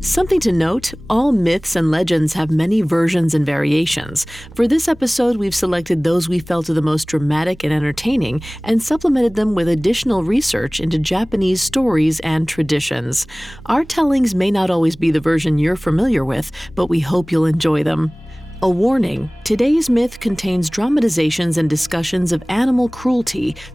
Something to note all myths and legends have many versions and variations. For this episode, we've selected those we felt are the most dramatic and entertaining and supplemented them with additional research into Japanese stories and traditions. Our tellings may not always be the version you're familiar with, but we hope you'll enjoy them. A warning today's myth contains dramatizations and discussions of animal cruelty,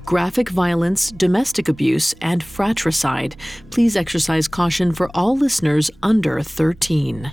graphic violence, domestic abuse, and fratricide. Please exercise caution for all listeners under 13.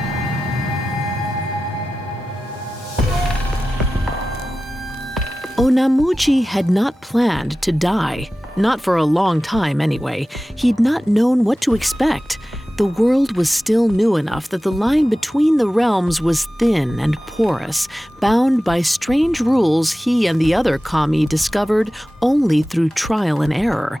Onamuchi had not planned to die. Not for a long time, anyway. He'd not known what to expect. The world was still new enough that the line between the realms was thin and porous, bound by strange rules he and the other kami discovered only through trial and error.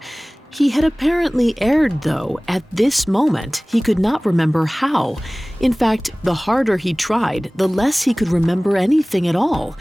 He had apparently erred, though, at this moment. He could not remember how. In fact, the harder he tried, the less he could remember anything at all.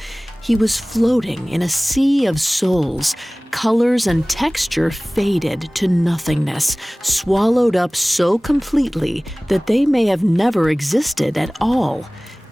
He was floating in a sea of souls. Colors and texture faded to nothingness, swallowed up so completely that they may have never existed at all.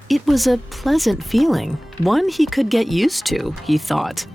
It was a pleasant feeling, one he could get used to, he thought.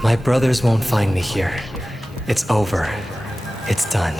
My brothers won't find me here. It's over. It's done.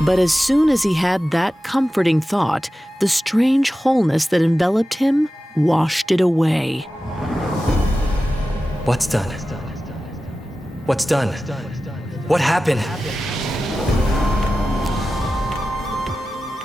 But as soon as he had that comforting thought, the strange wholeness that enveloped him washed it away. What's done? What's done? What happened?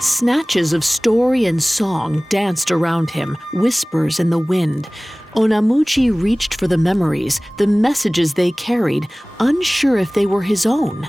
Snatches of story and song danced around him, whispers in the wind. Onamuchi reached for the memories, the messages they carried, unsure if they were his own.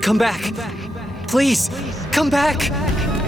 Come back! Please, come back!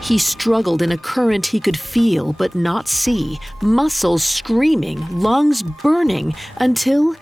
He struggled in a current he could feel but not see, muscles screaming, lungs burning, until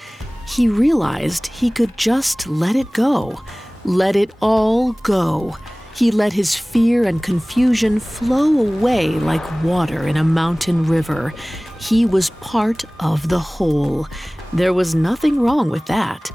he realized he could just let it go. Let it all go. He let his fear and confusion flow away like water in a mountain river. He was part of the whole. There was nothing wrong with that.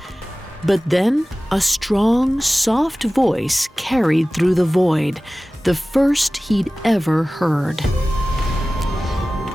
But then a strong, soft voice carried through the void, the first he'd ever heard.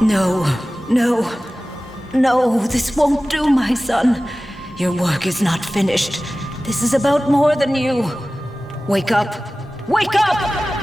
No, no, no, this won't do, my son. Your work is not finished. This is about more than you. Wake up! Wake up!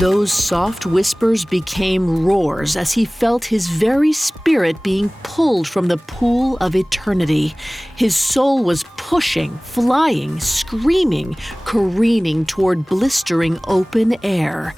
Those soft whispers became roars as he felt his very spirit being pulled from the pool of eternity. His soul was pushing, flying, screaming, careening toward blistering open air.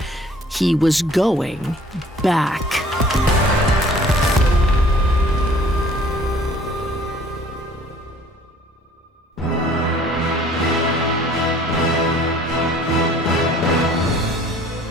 He was going back.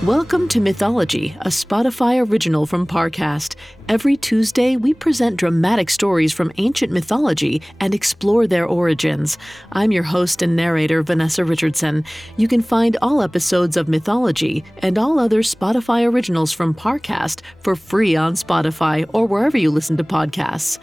Welcome to Mythology, a Spotify original from Parcast. Every Tuesday, we present dramatic stories from ancient mythology and explore their origins. I'm your host and narrator, Vanessa Richardson. You can find all episodes of Mythology and all other Spotify originals from Parcast for free on Spotify or wherever you listen to podcasts.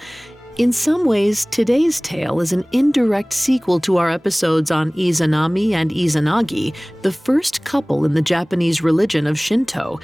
In some ways, today's tale is an indirect sequel to our episodes on Izanami and Izanagi, the first couple in the Japanese religion of Shinto.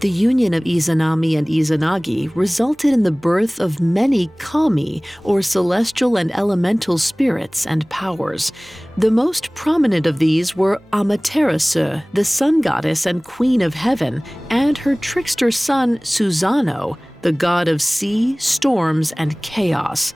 The union of Izanami and Izanagi resulted in the birth of many kami, or celestial and elemental spirits and powers. The most prominent of these were Amaterasu, the sun goddess and queen of heaven, and her trickster son Susano, the god of sea, storms, and chaos.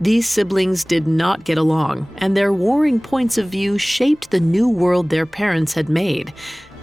These siblings did not get along, and their warring points of view shaped the new world their parents had made.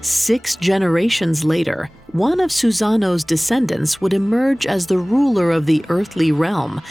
Six generations later, one of Susano's descendants would emerge as the ruler of the earthly realm.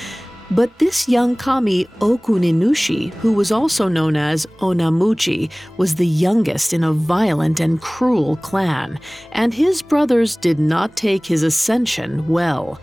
But this young kami, Okuninushi, who was also known as Onamuchi, was the youngest in a violent and cruel clan, and his brothers did not take his ascension well.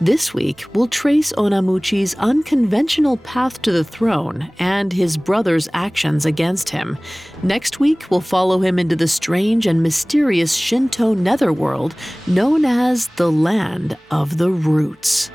This week, we'll trace Onamuchi's unconventional path to the throne and his brother's actions against him. Next week, we'll follow him into the strange and mysterious Shinto netherworld known as the Land of the Roots.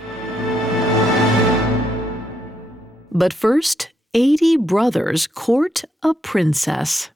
But first, 80 brothers court a princess.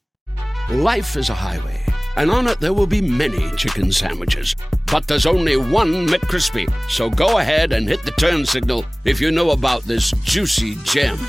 Life is a highway and on it there will be many chicken sandwiches. But there's only one McCrispy. So go ahead and hit the turn signal if you know about this juicy gem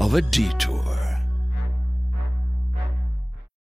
of a detour.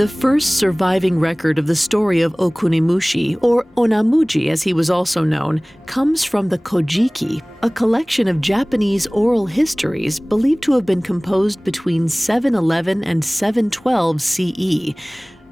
The first surviving record of the story of Okuninushi, or Onamuji as he was also known, comes from the Kojiki, a collection of Japanese oral histories believed to have been composed between 711 and 712 CE.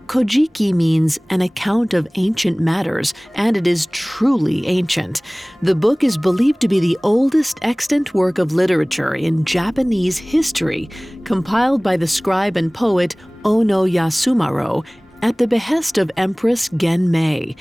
Kojiki means an account of ancient matters, and it is truly ancient. The book is believed to be the oldest extant work of literature in Japanese history, compiled by the scribe and poet Ono Yasumaro at the behest of Empress Genmei.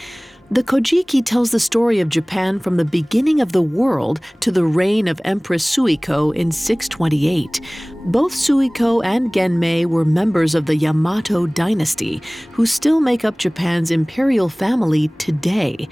The Kojiki tells the story of Japan from the beginning of the world to the reign of Empress Suiko in 628. Both Suiko and Genmei were members of the Yamato dynasty, who still make up Japan's imperial family today.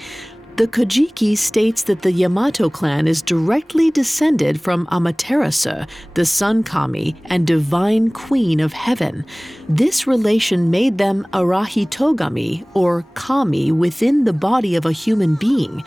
The Kojiki states that the Yamato clan is directly descended from Amaterasu, the sun kami and divine queen of heaven. This relation made them Arahitogami, or kami within the body of a human being.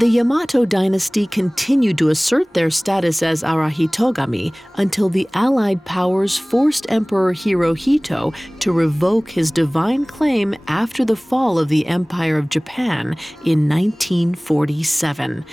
The Yamato dynasty continued to assert their status as Arahitogami until the Allied powers forced Emperor Hirohito to revoke his divine claim after the fall of the Empire of Japan in 1947.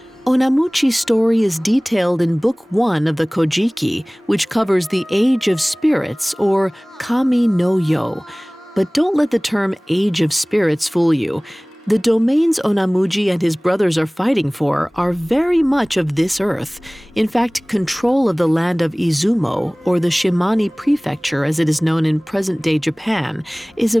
Onamuchi's story is detailed in Book 1 of the Kojiki, which covers the Age of Spirits, or Kami no Yo. But don't let the term Age of Spirits fool you. The domains Onamuji and his brothers are fighting for are very much of this earth. In fact, control of the land of Izumo, or the Shimane Prefecture as it is known in present day Japan, is a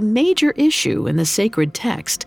major issue in the sacred text.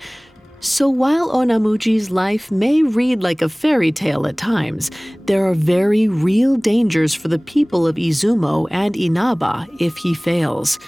So while Onamuji's life may read like a fairy tale at times, there are very real dangers for the people of Izumo and Inaba if he fails.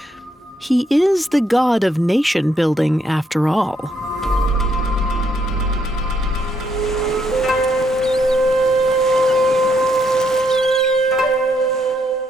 He is the god of nation building after all.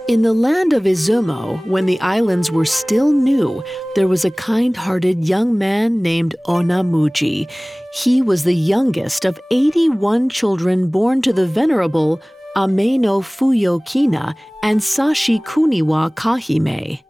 In the land of Izumo, when the islands were still new, there was a kind hearted young man named Onamuji. He was the youngest of 81 children born to the venerable Ame no Fuyo and Sashi Kuniwa Kahime.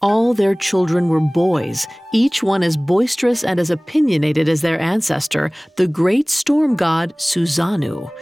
All their children were boys, each one as boisterous and as opinionated as their ancestor, the great storm god Susano.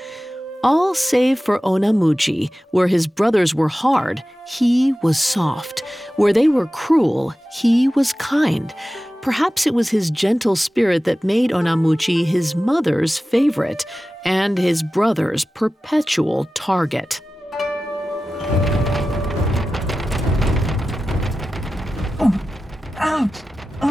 All save for Onamuchi, where his brothers were hard, he was soft. Where they were cruel, he was kind. Perhaps it was his gentle spirit that made Onamuchi his mother's favorite and his brother's perpetual target.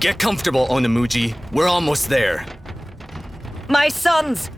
Get comfortable, Onamuji. We're almost there. My sons!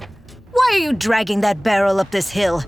Why are you dragging that barrel up this hill?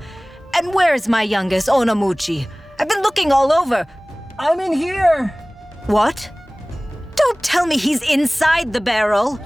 And where's my youngest, Onamuchi? I've been looking all over. I'm in here. What? Don't tell me he's inside the barrel.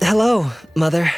Hello, Mother.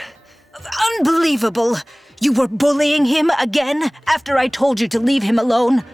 Unbelievable! You were bullying him again after I told you to leave him alone.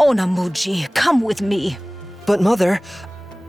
Onamuji, come with me. But, Mother,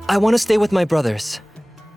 I want to stay with my brothers.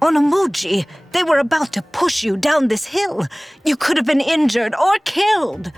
Onamuji, they were about to push you down this hill. You could have been injured or killed.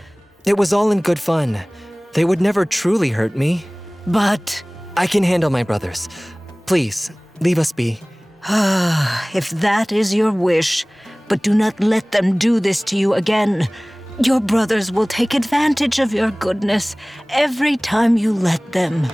It was all in good fun. They would never truly hurt me. But I can handle my brothers. Please, leave us be. if that is your wish, but do not let them do this to you again. Your brothers will take advantage of your goodness every time you let them.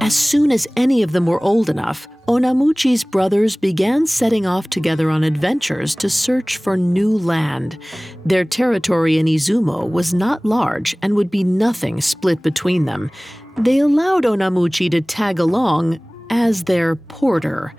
As soon as any of them were old enough, Onamuchi's brothers began setting off together on adventures to search for new land. Their territory in Izumo was not large and would be nothing split between them. They allowed Onamuchi to tag along as their porter.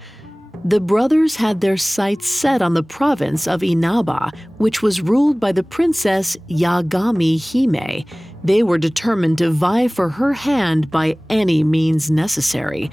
The brothers had their sights set on the province of Inaba, which was ruled by the princess Yagami Hime. They were determined to vie for her hand by any means necessary,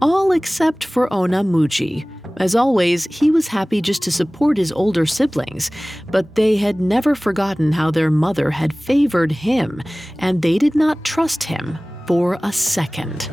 all except for Onamuchi. As always, he was happy just to support his older siblings, but they had never forgotten how their mother had favored him, and they did not trust him for a second.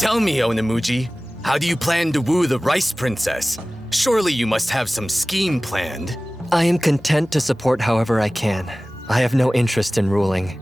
Tell me, Onamuji, how do you plan to woo the Rice Princess? Surely you must have some scheme planned. I am content to support however I can. I have no interest in ruling.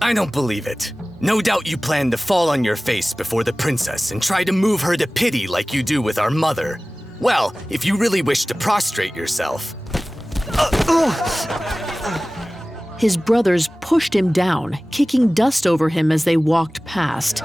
I don't believe it. No doubt you plan to fall on your face before the princess and try to move her to pity like you do with our mother. Well, if you really wish to prostrate yourself. His brothers pushed him down, kicking dust over him as they walked past.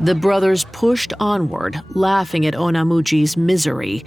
The brothers pushed onward, laughing at Onamuji's misery.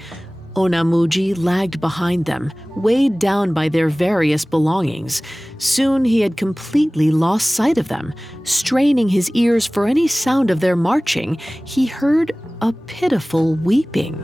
Onamuji lagged behind them, weighed down by their various belongings. Soon he had completely lost sight of them. Straining his ears for any sound of their marching, he heard a pitiful weeping.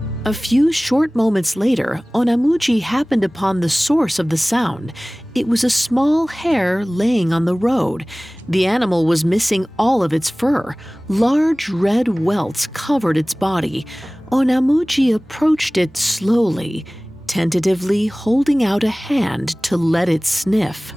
A few short moments later, Onamuji happened upon the source of the sound. It was a small hare laying on the road. The animal was missing all of its fur. Large red welts covered its body. Onamuji approached it slowly, tentatively holding out a hand to let it sniff.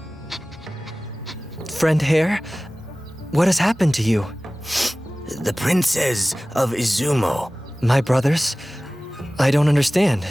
Friend Hare, what has happened to you? The princess of Izumo. My brothers? I don't understand.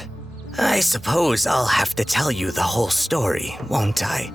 I suppose I'll have to tell you the whole story, won't I?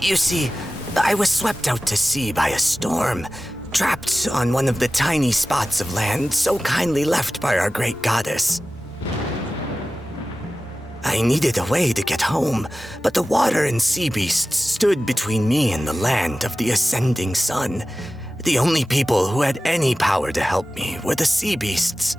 You see, I was swept out to sea by a storm, trapped on one of the tiny spots of land so kindly left by our great goddess. I needed a way to get home, but the water and sea beasts stood between me and the land of the ascending sun. The only people who had any power to help me were the sea beasts.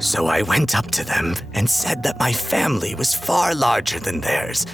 So I went up to them and said that my family was far larger than theirs.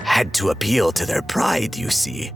Had to appeal to their pride, you see.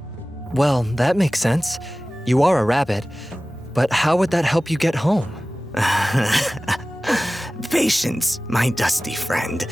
Well, that makes sense. You are a rabbit, but how would that help you get home? Patience, my dusty friend.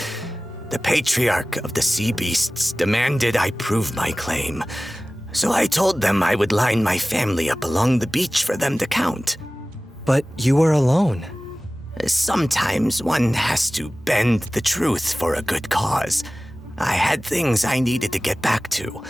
The patriarch of the sea beasts demanded I prove my claim. So I told them I would line my family up along the beach for them to count. But you were alone. Sometimes one has to bend the truth for a good cause. I had things I needed to get back to.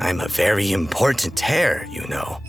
I'm a very important hare, you know.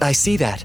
I see that,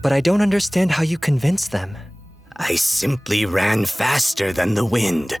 but I don't understand how you convinced them. I simply ran faster than the wind.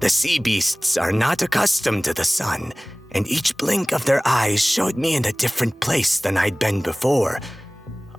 The sea beasts are not accustomed to the sun, and each blink of their eyes showed me in a different place than I'd been before.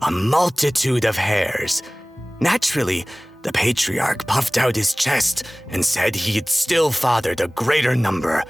A multitude of hares. Naturally, the patriarch puffed out his chest and said he'd still fathered a greater number.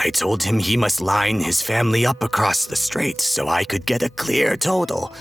I told him he must line his family up across the strait so I could get a clear total.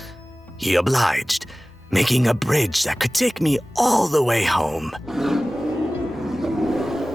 He obliged, making a bridge that could take me all the way home.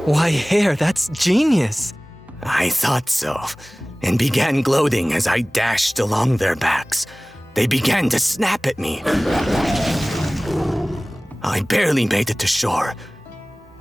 Why, Hare, that's genius. I thought so, and began gloating as I dashed along their backs. They began to snap at me. I barely made it to shore.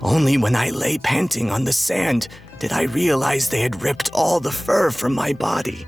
Only when I lay panting on the sand did I realize they had ripped all the fur from my body.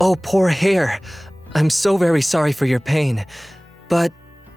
Oh, poor Hare. I'm so very sorry for your pain. But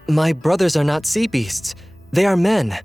My brothers are not sea beasts. They are men.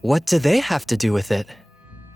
What do they have to do with it?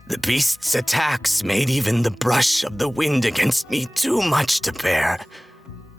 The beast's attacks made even the brush of the wind against me too much to bear.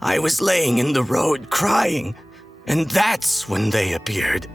I was laying in the road crying, and that's when they appeared.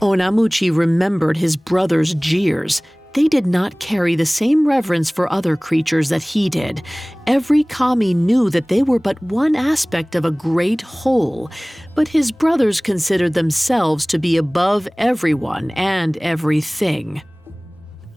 Onamuchi remembered his brother's jeers. They did not carry the same reverence for other creatures that he did. Every kami knew that they were but one aspect of a great whole, but his brothers considered themselves to be above everyone and everything.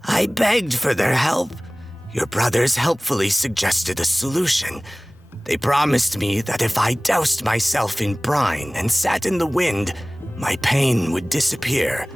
I begged for their help. Your brothers helpfully suggested a solution. They promised me that if I doused myself in brine and sat in the wind, my pain would disappear.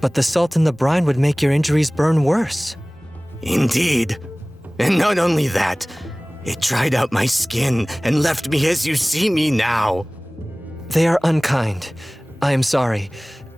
But the salt in the brine would make your injuries burn worse. Indeed. And not only that, it dried out my skin and left me as you see me now. They are unkind. I am sorry.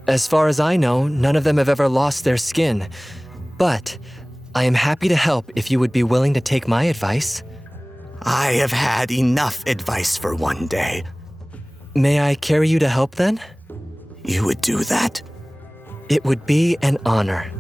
As far as I know, none of them have ever lost their skin. But I am happy to help if you would be willing to take my advice. I have had enough advice for one day. May I carry you to help then? You would do that? It would be an honor.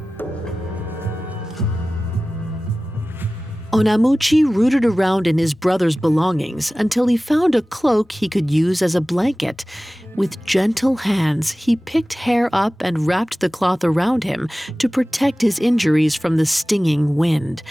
Onamuchi rooted around in his brother's belongings until he found a cloak he could use as a blanket. With gentle hands, he picked hare up and wrapped the cloth around him to protect his injuries from the stinging wind.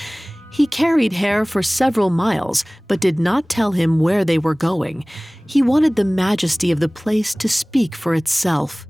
He carried hare for several miles, but did not tell him where they were going. He wanted the majesty of the place to speak for itself.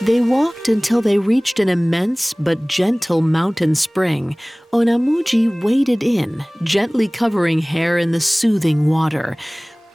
They walked until they reached an immense but gentle mountain spring. Onamuji waded in, gently covering hare in the soothing water.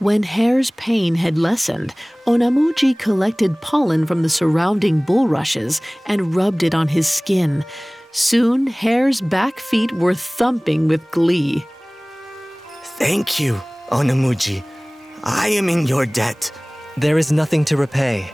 When Hare's pain had lessened, Onamuji collected pollen from the surrounding bulrushes and rubbed it on his skin. Soon, Hare's back feet were thumping with glee. Thank you, Onamuji. I am in your debt. There is nothing to repay.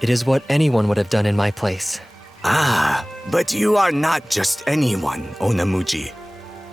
It is what anyone would have done in my place. Ah, but you are not just anyone, Onamuji.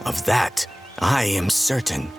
Of that, I am certain.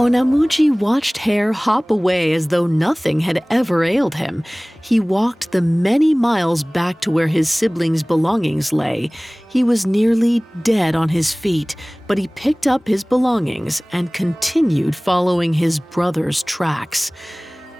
Onamuji watched Hare hop away as though nothing had ever ailed him. He walked the many miles back to where his siblings' belongings lay. He was nearly dead on his feet, but he picked up his belongings and continued following his brother's tracks.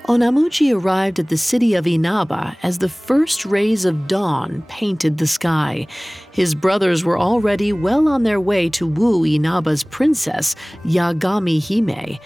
Onamuji arrived at the city of Inaba as the first rays of dawn painted the sky. His brothers were already well on their way to woo Inaba's princess, Yagami Hime.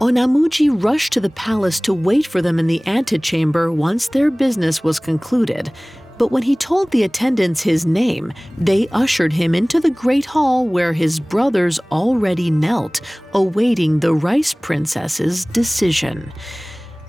Onamuchi rushed to the palace to wait for them in the antechamber once their business was concluded. But when he told the attendants his name, they ushered him into the great hall where his brothers already knelt, awaiting the Rice Princess's decision.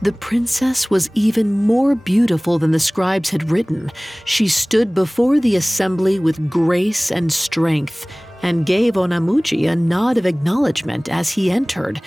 The princess was even more beautiful than the scribes had written. She stood before the assembly with grace and strength and gave Onamuji a nod of acknowledgement as he entered.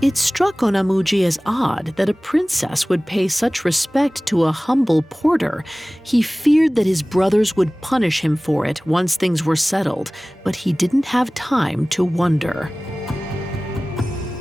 It struck Onamuji as odd that a princess would pay such respect to a humble porter. He feared that his brothers would punish him for it once things were settled, but he didn't have time to wonder.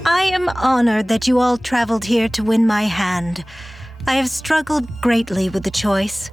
I am honored that you all traveled here to win my hand. I have struggled greatly with the choice.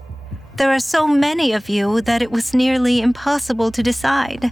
There are so many of you that it was nearly impossible to decide.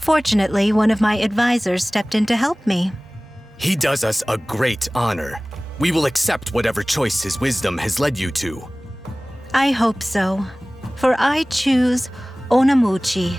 Fortunately, one of my advisors stepped in to help me. He does us a great honor. We will accept whatever choice his wisdom has led you to. I hope so, for I choose Onamuchi.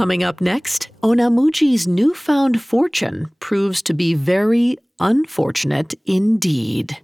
Coming up next, Onamuji's newfound fortune proves to be very unfortunate indeed.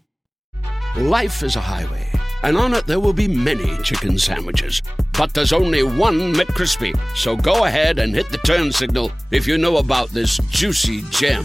Life is a highway, and on it there will be many chicken sandwiches. But there's only one McCrispy. So go ahead and hit the turn signal if you know about this juicy gem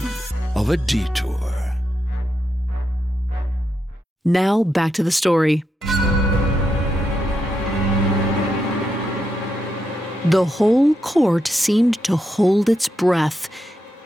of a detour. Now back to the story. The whole court seemed to hold its breath.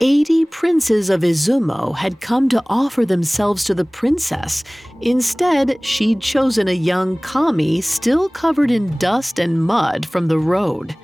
80 princes of Izumo had come to offer themselves to the princess. Instead, she'd chosen a young kami still covered in dust and mud from the road.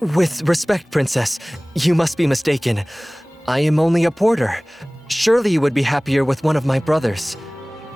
With respect, Princess, you must be mistaken. I am only a porter. Surely you would be happier with one of my brothers.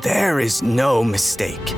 There is no mistake.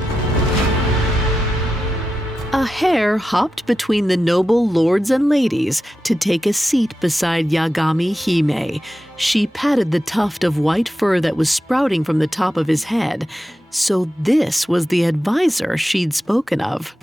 A hare hopped between the noble lords and ladies to take a seat beside Yagami Hime. She patted the tuft of white fur that was sprouting from the top of his head. So this was the advisor she'd spoken of.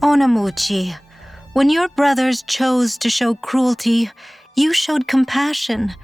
Onamuchi, when your brothers chose to show cruelty, you showed compassion.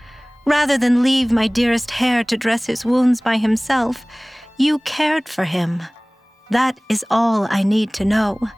Rather than leave my dearest hare to dress his wounds by himself, you cared for him. That is all I need to know.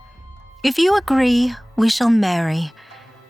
If you agree, we shall marry.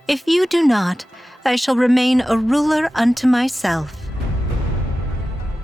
If you do not, I shall remain a ruler unto myself.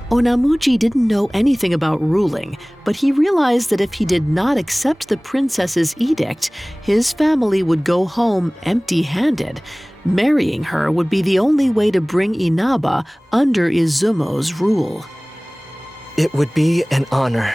Onamuji didn't know anything about ruling, but he realized that if he did not accept the princess's edict, his family would go home empty handed. Marrying her would be the only way to bring Inaba under Izumo's rule. It would be an honor.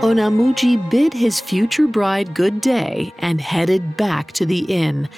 Onamuji bid his future bride good day and headed back to the inn.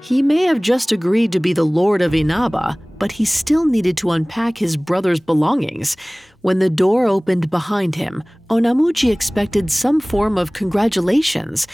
He may have just agreed to be the lord of Inaba, but he still needed to unpack his brother's belongings. When the door opened behind him, Onamuji expected some form of congratulations.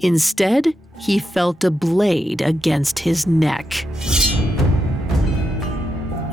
Instead, he felt a blade against his neck.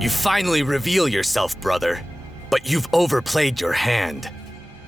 You finally reveal yourself, brother, but you've overplayed your hand.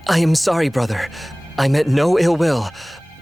I am sorry, brother. I meant no ill will.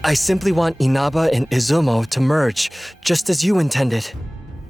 I simply want Inaba and Izumo to merge, just as you intended.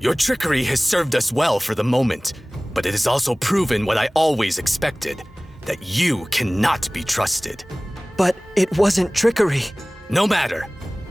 Your trickery has served us well for the moment, but it has also proven what I always expected that you cannot be trusted. But it wasn't trickery. No matter.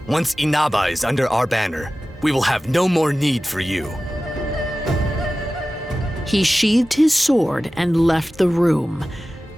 Once Inaba is under our banner, we will have no more need for you. He sheathed his sword and left the room.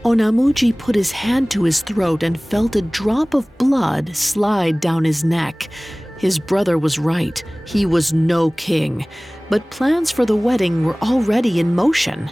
Onamuji put his hand to his throat and felt a drop of blood slide down his neck. His brother was right. He was no king. But plans for the wedding were already in motion.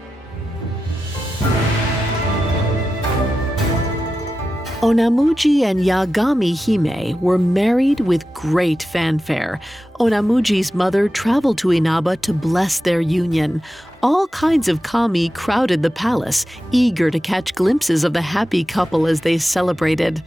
Onamuji and Yagami Hime were married with great fanfare. Onamuji's mother traveled to Inaba to bless their union. All kinds of kami crowded the palace, eager to catch glimpses of the happy couple as they celebrated.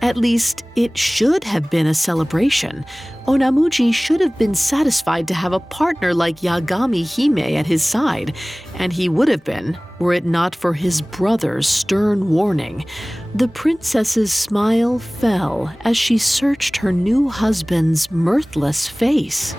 At least, it should have been a celebration. Onamuji should have been satisfied to have a partner like Yagami Hime at his side, and he would have been were it not for his brother's stern warning. The princess's smile fell as she searched her new husband's mirthless face.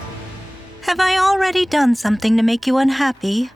Have I already done something to make you unhappy?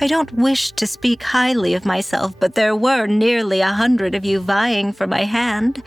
I don't wish to speak highly of myself, but there were nearly a hundred of you vying for my hand.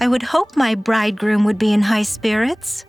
I would hope my bridegroom would be in high spirits.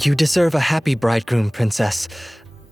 You deserve a happy bridegroom, Princess.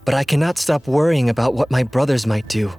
But I cannot stop worrying about what my brothers might do.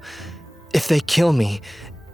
If they kill me,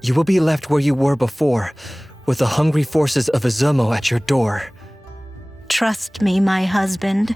you will be left where you were before, with the hungry forces of Izumo at your door. Trust me, my husband.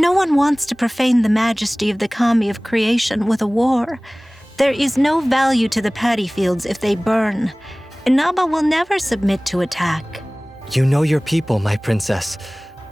No one wants to profane the majesty of the kami of creation with a war. There is no value to the paddy fields if they burn. Inaba will never submit to attack. You know your people, my princess,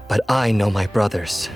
but I know my brothers.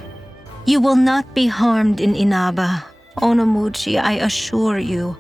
You will not be harmed in Inaba. Onamuchi, I assure you.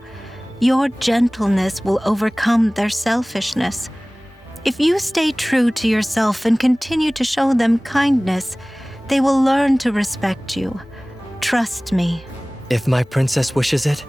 Your gentleness will overcome their selfishness. If you stay true to yourself and continue to show them kindness, they will learn to respect you. Trust me. If my princess wishes it,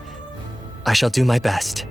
I shall do my best.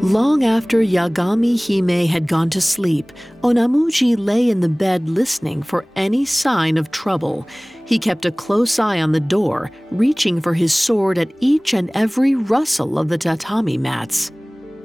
Long after Yagami Hime had gone to sleep, Onamuji lay in the bed listening for any sign of trouble. He kept a close eye on the door, reaching for his sword at each and every rustle of the tatami mats.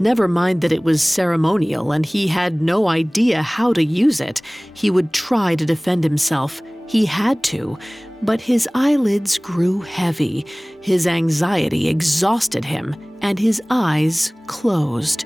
Never mind that it was ceremonial and he had no idea how to use it. He would try to defend himself. He had to, but his eyelids grew heavy. His anxiety exhausted him, and his eyes closed.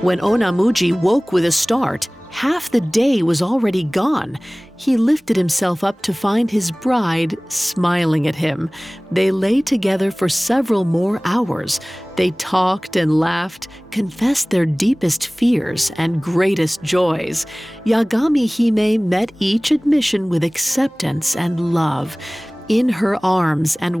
When Onamuji woke with a start, half the day was already gone. He lifted himself up to find his bride smiling at him. They lay together for several more hours. They talked and laughed, confessed their deepest fears and greatest joys. Yagami Hime met each admission with acceptance and love. In her arms and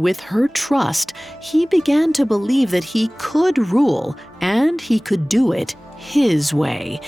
with her trust, he began to believe that he could rule and he could do it his way.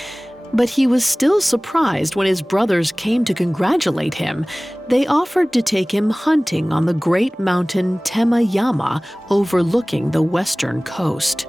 But he was still surprised when his brothers came to congratulate him. They offered to take him hunting on the great mountain Temayama overlooking the western coast.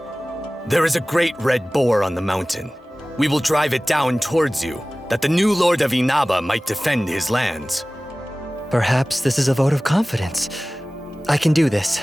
There is a great red boar on the mountain. We will drive it down towards you, that the new lord of Inaba might defend his lands. Perhaps this is a vote of confidence. I can do this.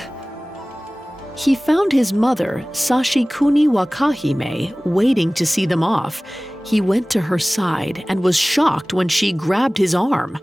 He found his mother, Sashikuni Wakahime, waiting to see them off. He went to her side and was shocked when she grabbed his arm.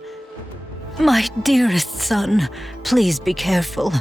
My dearest son, please be careful.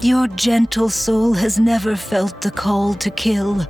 Your gentle soul has never felt the call to kill.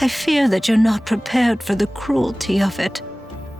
I fear that you're not prepared for the cruelty of it.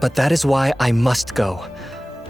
But that is why I must go.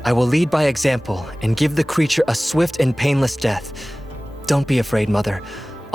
I will lead by example and give the creature a swift and painless death. Don't be afraid, Mother.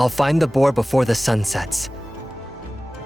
I'll find the boar before the sun sets.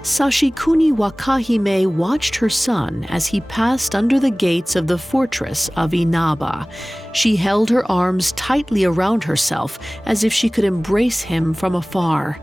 Sashikuni Wakahime watched her son as he passed under the gates of the fortress of Inaba. She held her arms tightly around herself as if she could embrace him from afar.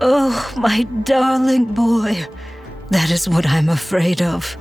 Oh, my darling boy. That is what I'm afraid of.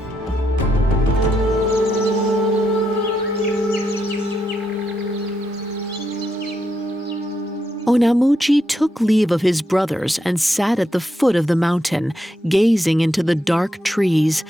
Onamuji took leave of his brothers and sat at the foot of the mountain, gazing into the dark trees.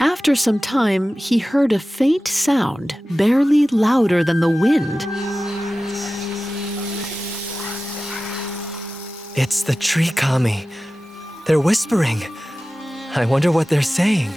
After some time, he heard a faint sound, barely louder than the wind. It's the tree kami. They're whispering. I wonder what they're saying.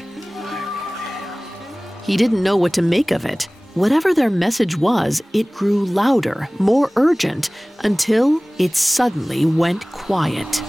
He didn't know what to make of it. Whatever their message was, it grew louder, more urgent, until it suddenly went quiet.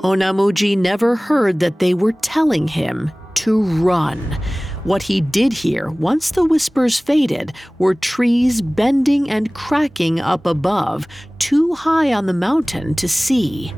Onamuji never heard that they were telling him to run. What he did hear, once the whispers faded, were trees bending and cracking up above, too high on the mountain to see.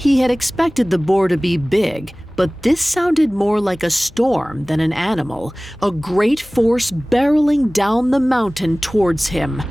He had expected the boar to be big, but this sounded more like a storm than an animal, a great force barreling down the mountain towards him.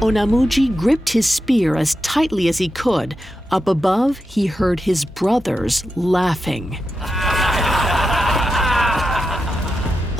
Onamuji gripped his spear as tightly as he could. Up above, he heard his brothers laughing.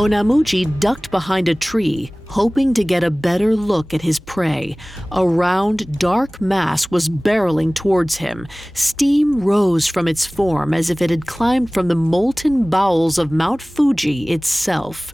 Onamuji ducked behind a tree, hoping to get a better look at his prey. A round, dark mass was barreling towards him. Steam rose from its form as if it had climbed from the molten bowels of Mount Fuji itself.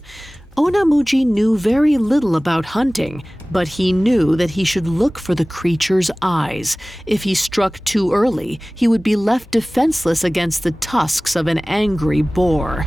Onamuji knew very little about hunting, but he knew that he should look for the creature's eyes. If he struck too early, he would be left defenseless against the tusks of an angry boar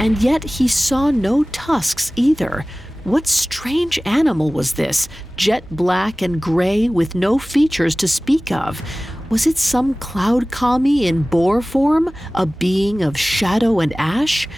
and yet he saw no tusks either. What strange animal was this, jet black and gray with no features to speak of? Was it some cloud kami in boar form, a being of shadow and ash?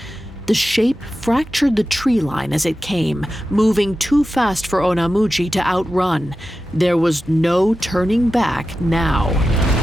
The shape fractured the tree line as it came, moving too fast for Onamuji to outrun. There was no turning back now.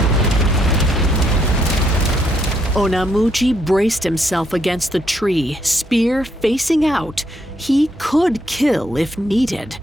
Onamuji braced himself against the tree, spear facing out. He could kill if needed.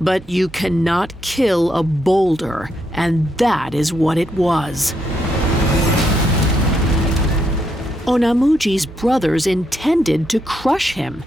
But you cannot kill a boulder, and that is what it was. Onamuji's brothers intended to crush him.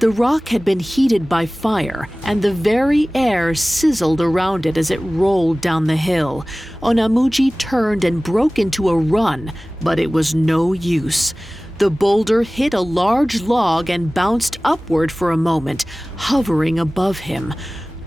The rock had been heated by fire, and the very air sizzled around it as it rolled down the hill. Onamuji turned and broke into a run, but it was no use. The boulder hit a large log and bounced upward for a moment, hovering above him.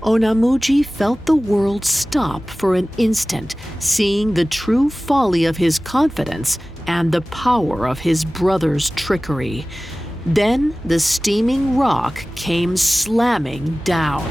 Onamuji felt the world stop for an instant, seeing the true folly of his confidence and the power of his brother's trickery. Then the steaming rock came slamming down.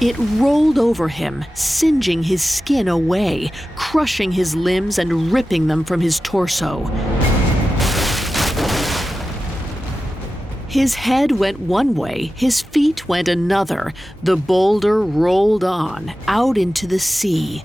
It rolled over him, singeing his skin away, crushing his limbs and ripping them from his torso. His head went one way, his feet went another. The boulder rolled on, out into the sea.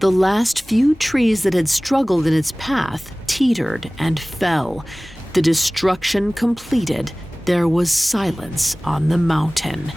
The last few trees that had struggled in its path teetered and fell. The destruction completed, there was silence on the mountain.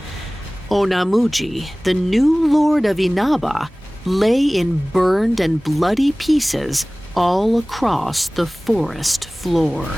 Onamuji, the new lord of Inaba, lay in burned and bloody pieces all across the forest floor.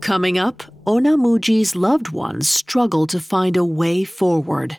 Coming up, Onamuji's loved ones struggle to find a way forward.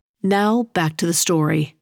Now, back to the story.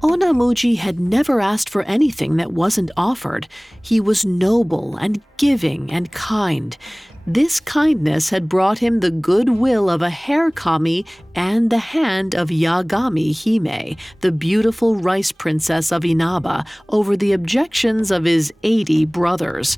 Onamuji had never asked for anything that wasn't offered. He was noble and giving and kind. This kindness had brought him the goodwill of a hare kami and the hand of Yagami Hime, the beautiful rice princess of Inaba, over the objections of his 80 brothers.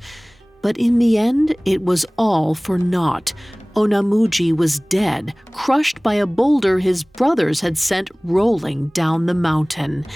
But in the end, it was all for naught. Onamuji was dead, crushed by a boulder his brothers had sent rolling down the mountain.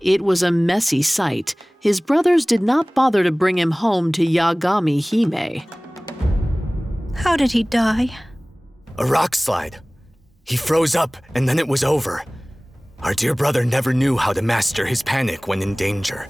It was a messy sight. His brothers did not bother to bring him home to Yagami Hime. How did he die? A rock slide. He froze up, and then it was over. Our dear brother never knew how to master his panic when in danger.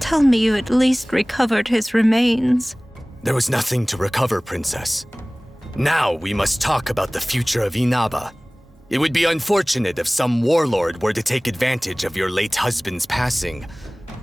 Tell me you at least recovered his remains. There was nothing to recover, Princess. Now we must talk about the future of Inaba. It would be unfortunate if some warlord were to take advantage of your late husband's passing.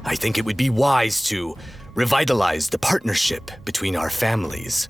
I think it would be wise to revitalize the partnership between our families.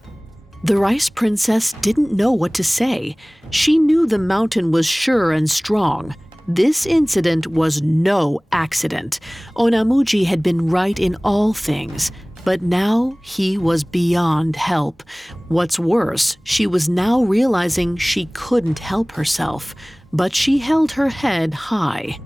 The Rice Princess didn't know what to say. She knew the mountain was sure and strong. This incident was no accident. Onamuji had been right in all things. But now he was beyond help. What's worse, she was now realizing she couldn't help herself, but she held her head high.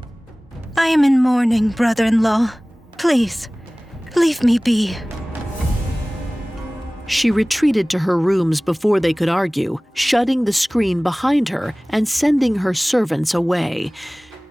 I am in mourning, brother in law. Please, leave me be. She retreated to her rooms before they could argue, shutting the screen behind her and sending her servants away.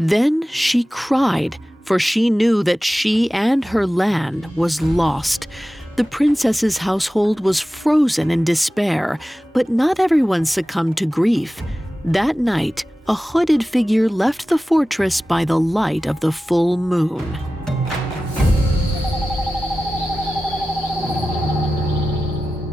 Then she cried, for she knew that she and her land was lost. The princess's household was frozen in despair, but not everyone succumbed to grief. That night, a hooded figure left the fortress by the light of the full moon.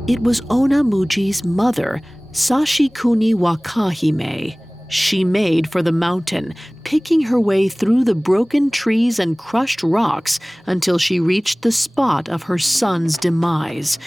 It was Onamuji's mother, Sashikuni Wakahime. She made for the mountain, picking her way through the broken trees and crushed rocks until she reached the spot of her son's demise.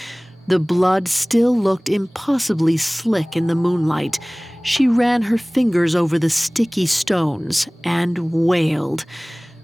The blood still looked impossibly slick in the moonlight. She ran her fingers over the sticky stones and wailed.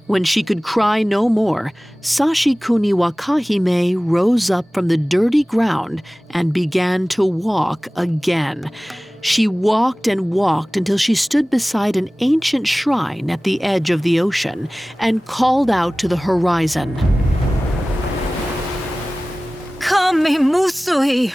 When she could cry no more, Sashikuni Wakahime rose up from the dirty ground and began to walk again. She walked and walked until she stood beside an ancient shrine at the edge of the ocean and called out to the horizon. Kami Musuhi,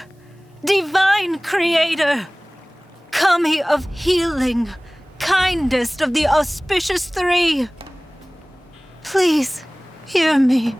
divine creator! Kami of healing, kindest of the auspicious three. Please, hear me.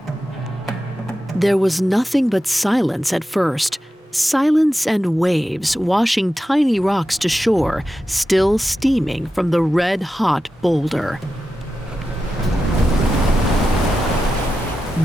There was nothing but silence at first. Silence and waves washing tiny rocks to shore, still steaming from the red hot boulder.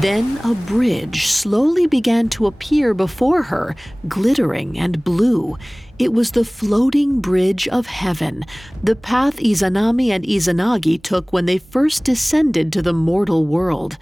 Then a bridge slowly began to appear before her, glittering and blue. It was the floating bridge of heaven, the path Izanami and Izanagi took when they first descended to the mortal world.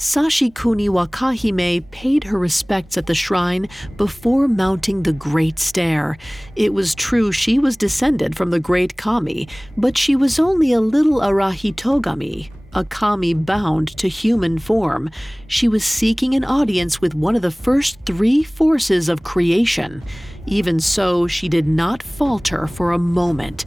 Sashikuni Wakahime paid her respects at the shrine before mounting the Great Stair. It was true she was descended from the Great Kami, but she was only a little Arahitogami, a kami bound to human form. She was seeking an audience with one of the first three forces of creation. Even so, she did not falter for a moment.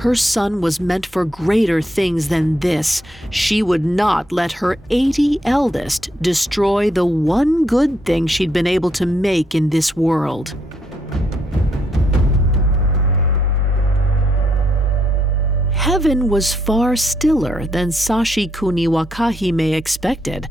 Her son was meant for greater things than this. She would not let her 80 eldest destroy the one good thing she'd been able to make in this world. Heaven was far stiller than Sashikuni Wakahime expected,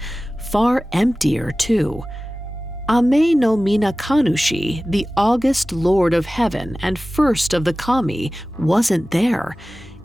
far emptier too. Ame no Minakanushi, the august lord of heaven and first of the kami, wasn't there.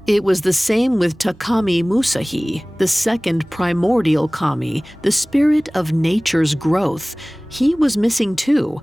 It was the same with Takami Musuhi, the second primordial kami, the spirit of nature's growth. He was missing too.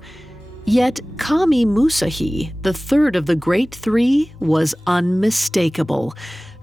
Yet Kami Musuhi, the third of the great three, was unmistakable.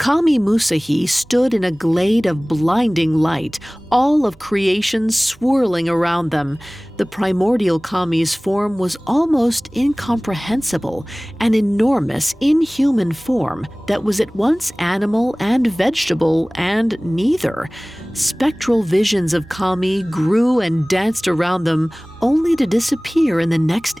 Kami Musuhi stood in a glade of blinding light, all of creation swirling around them. The primordial Kami's form was almost incomprehensible, an enormous, inhuman form that was at once animal and vegetable and neither. Spectral visions of Kami grew and danced around them, only to disappear in the next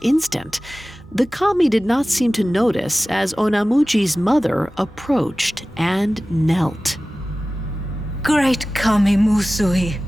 instant. The kami did not seem to notice as Onamuji's mother approached and knelt. Great Kami Musuhi,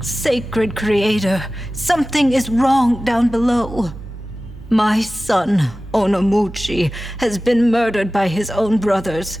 sacred creator, something is wrong down below. My son, Onamuji, has been murdered by his own brothers.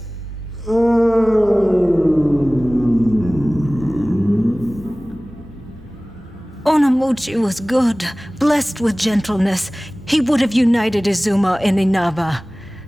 Onamuchi was good, blessed with gentleness. He would have united Izumo and Inaba.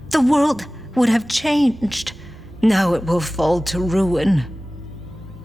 The world would have changed. Now it will fall to ruin.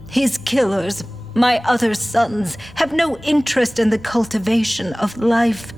His killers, my other sons, have no interest in the cultivation of life.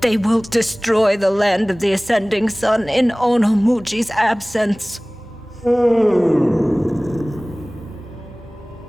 They will destroy the land of the ascending sun in Onamuji's absence. Hmm.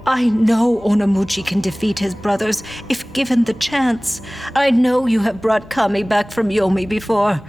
I know Onamuji can defeat his brothers if given the chance. I know you have brought Kami back from Yomi before.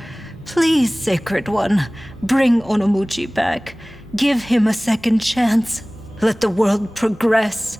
Please, Sacred One, bring Onamuji back. Give him a second chance. Let the world progress.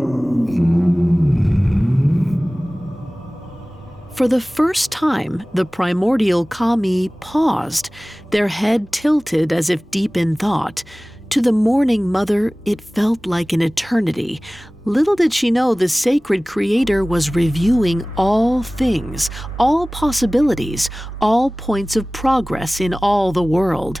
For the first time, the primordial kami paused, their head tilted as if deep in thought. To the mourning mother, it felt like an eternity. Little did she know the sacred creator was reviewing all things, all possibilities, all points of progress in all the world.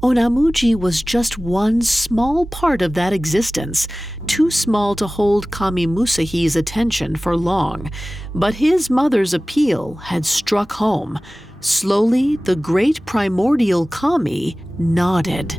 Onamuji was just one small part of that existence, too small to hold Kami Musuhi's attention for long. But his mother's appeal had struck home. Slowly, the great primordial Kami nodded.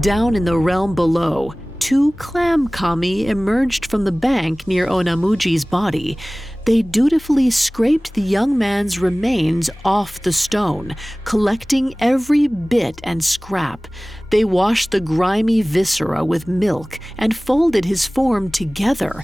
Down in the realm below, two clam kami emerged from the bank near Onamuji's body. They dutifully scraped the young man's remains off the stone, collecting every bit and scrap. They washed the grimy viscera with milk and folded his form together.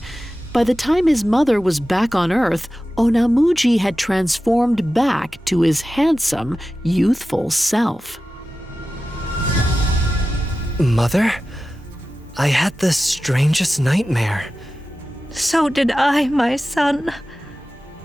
By the time his mother was back on Earth, Onamuji had transformed back to his handsome, youthful self. Mother? I had the strangest nightmare. So did I, my son.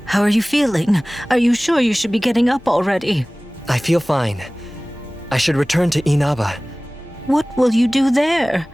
How are you feeling? Are you sure you should be getting up already? I feel fine. I should return to Inaba. What will you do there?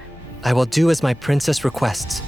I will do as my princess requests.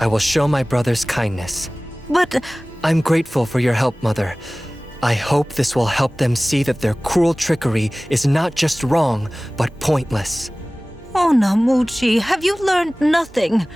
I will show my brothers kindness. But I'm grateful for your help, Mother. I hope this will help them see that their cruel trickery is not just wrong, but pointless. Oh, Onamuchi, have you learned nothing?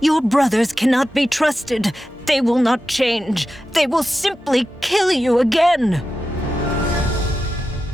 Your brothers cannot be trusted. They will not change. They will simply kill you again.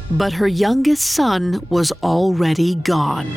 But her youngest son was already gone.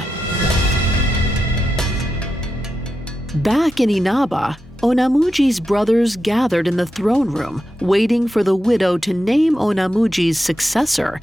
Back in Inaba, Onamuji's brothers gathered in the throne room, waiting for the widow to name Onamuji's successor.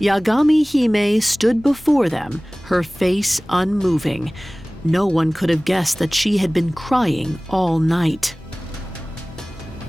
Yagami Hime stood before them, her face unmoving. No one could have guessed that she had been crying all night.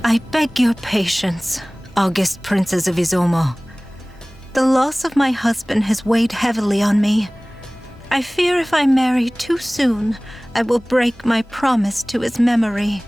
I beg your patience, August Princess of Izumo. The loss of my husband has weighed heavily on me. I fear if I marry too soon, I will break my promise to his memory.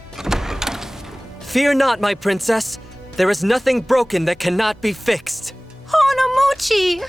Fear not, my princess. There is nothing broken that cannot be fixed. Onamuchi!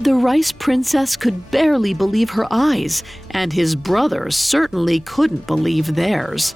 The rice princess could barely believe her eyes, and his brother certainly couldn't believe theirs.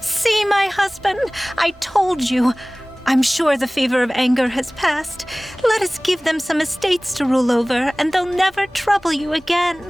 See, my husband, I told you. I'm sure the fever of anger has passed. Let us give them some estates to rule over, and they'll never trouble you again.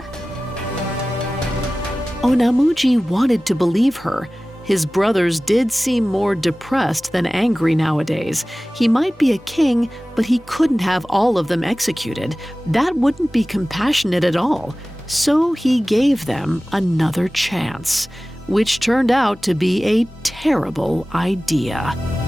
Onamuji wanted to believe her. His brothers did seem more depressed than angry nowadays. He might be a king, but he couldn't have all of them executed. That wouldn't be compassionate at all. So he gave them another chance, which turned out to be a terrible idea.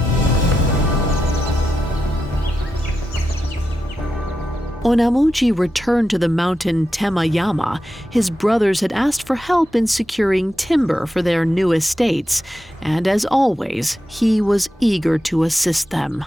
Onamuji returned to the mountain Temayama. His brothers had asked for help in securing timber for their new estates, and as always, he was eager to assist them.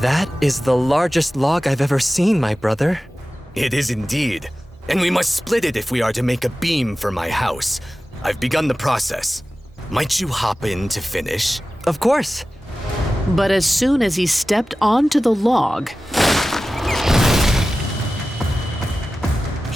That is the largest log I've ever seen, my brother. It is indeed. And we must split it if we are to make a beam for my house. I've begun the process. Might you hop in to finish? Of course. But as soon as he stepped onto the log,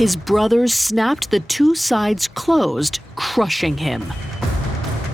his brothers snapped the two sides closed, crushing him.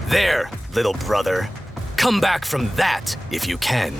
There, little brother. Come back from that if you can.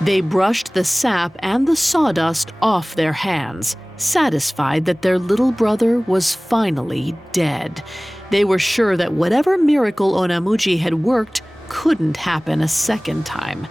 They brushed the sap and the sawdust off their hands, satisfied that their little brother was finally dead. They were sure that whatever miracle Onamuji had worked couldn't happen a second time.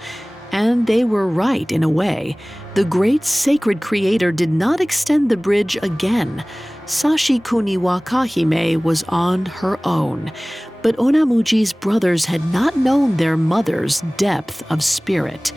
And they were right in a way. The great sacred creator did not extend the bridge again. Sashikuni Wakahime was on her own. But Onamuji's brothers had not known their mother's depth of spirit.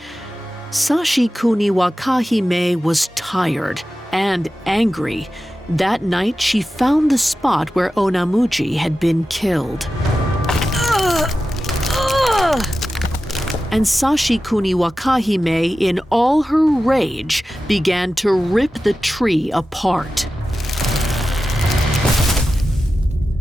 Sashikuni Wakahime was tired and angry. That night, she found the spot where Onamuji had been killed. And Sashikuni Wakahime, in all her rage, began to rip the tree apart.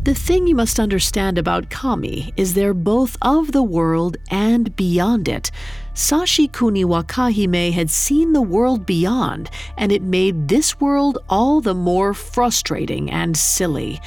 The thing you must understand about Kami is they're both of the world and beyond it. Sashikuni Wakahime had seen the world beyond, and it made this world all the more frustrating and silly.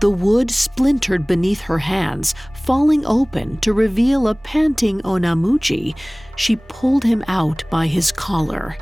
The wood splintered beneath her hands, falling open to reveal a panting Onamuji. She pulled him out by his collar.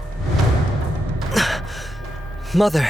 Mother,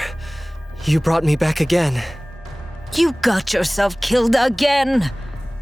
you brought me back again. You got yourself killed again.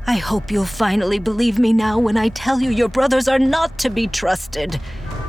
I hope you'll finally believe me now when I tell you your brothers are not to be trusted.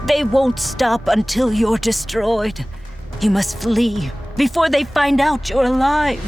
They won't stop until you're destroyed. You must flee before they find out you're alive.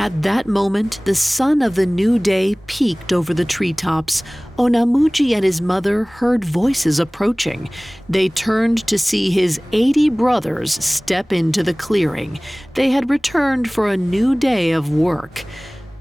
At that moment, the sun of the new day peeked over the treetops. Onamuji and his mother heard voices approaching. They turned to see his 80 brothers step into the clearing. They had returned for a new day of work.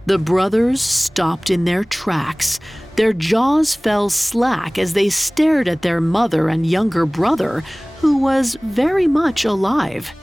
The brothers stopped in their tracks. Their jaws fell slack as they stared at their mother and younger brother, who was very much alive.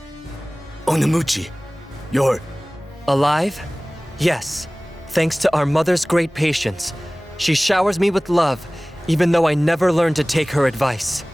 Onamuchi, you're. Alive? Yes, thanks to our mother's great patience. She showers me with love, even though I never learned to take her advice.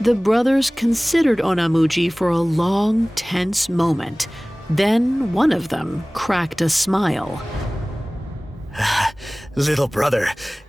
The brothers considered Onamuji for a long, tense moment. Then one of them cracked a smile. Little brother,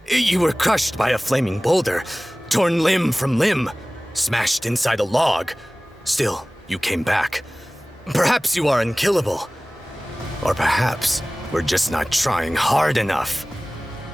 you were crushed by a flaming boulder, torn limb from limb, smashed inside a log. Still, you came back. Perhaps you are unkillable. Or perhaps we're just not trying hard enough.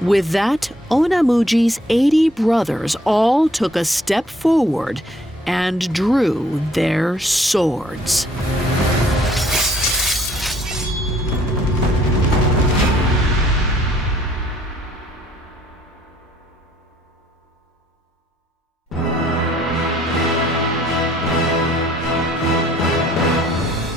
With that, Onamuji's 80 brothers all took a step forward and drew their swords.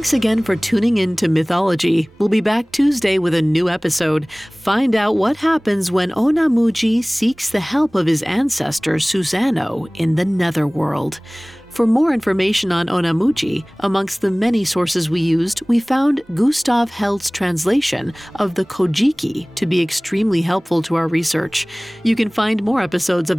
Thanks again for tuning in to Mythology. We'll be back Tuesday with a new episode. Find out what happens when Onamuji seeks the help of his ancestor Susanoo in the Netherworld. For more information on Onamuji, amongst the many sources we used, we found Gustav Heldt's translation of the Kojiki to be extremely helpful to our research. You can find more episodes of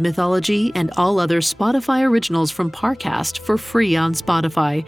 Mythology and all other Spotify originals from Parcast for free on Spotify.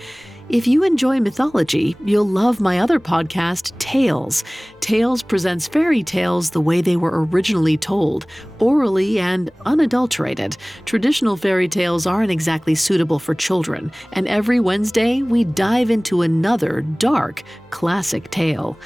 If you enjoy mythology, you'll love my other podcast, Tales. Tales presents fairy tales the way they were originally told, orally and unadulterated. Traditional fairy tales aren't exactly suitable for children, and every Wednesday we dive into another dark, classic tale.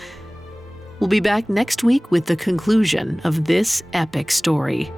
We'll be back next week with the conclusion of this epic story.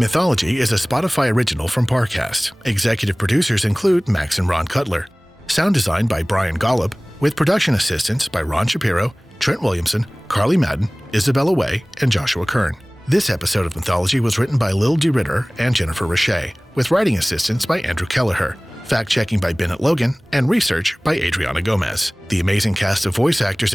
Mythology is a Spotify original from Parcast. Executive producers include Max and Ron Cutler. Sound design by Brian Golub, with production assistance by Ron Shapiro, Trent Williamson, Carly Madden, Isabella Way, and Joshua Kern. This episode of Mythology was written by Lil D. Ritter and Jennifer Richey, with writing assistance by Andrew Kelleher, fact checking by Bennett Logan, and research by Adriana Gomez. The amazing cast of voice actors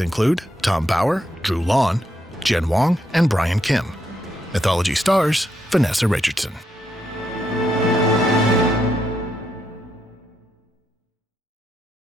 include Tom Bauer, Drew Lawn, Jen Wong, and Brian Kim. Mythology stars Vanessa Richardson.